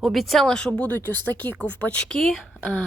Обіцяла, що будуть ось такі ковпачки.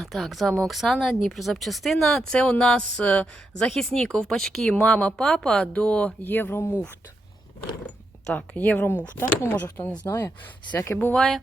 Так, з вами Оксана, Дніпрозапчастина. Це у нас е, захисні ковпачки мама-папа до Євромуфт. Так, Євромуфт, так? Ну, може, хто не знає, всяке буває.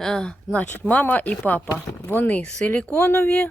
Е, значить, мама і папа. Вони силіконові, е,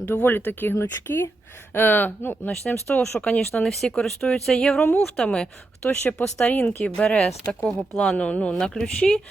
доволі такі гнучкі. Е, ну, Почнемо з того, що, звісно, не всі користуються євромуфтами. Хто ще по старінки бере з такого плану ну, на ключі.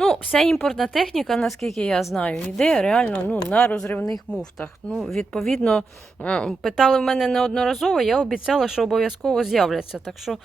Ну, вся імпортна техніка, наскільки я знаю, йде реально ну, на розривних муфтах. Ну, відповідно, е, питали в мене неодноразово, я обіцяла, що обов'язково з'являться. Так що,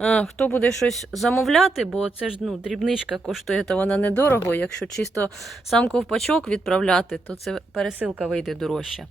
е, хто буде щось замовляти, бо це ж ну, дрібничка коштує, то вона недорого. Якщо чисто сам ковпачок відправляти, то це пересилка вийде дорожче.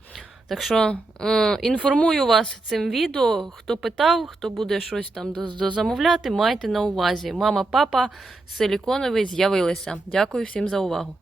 Так що е, інформую вас цим відео. Хто питав, хто буде щось там до- дозамовляти, майте на увазі. Мама, папа силіконовий з'явилися. Дякую всім за увагу.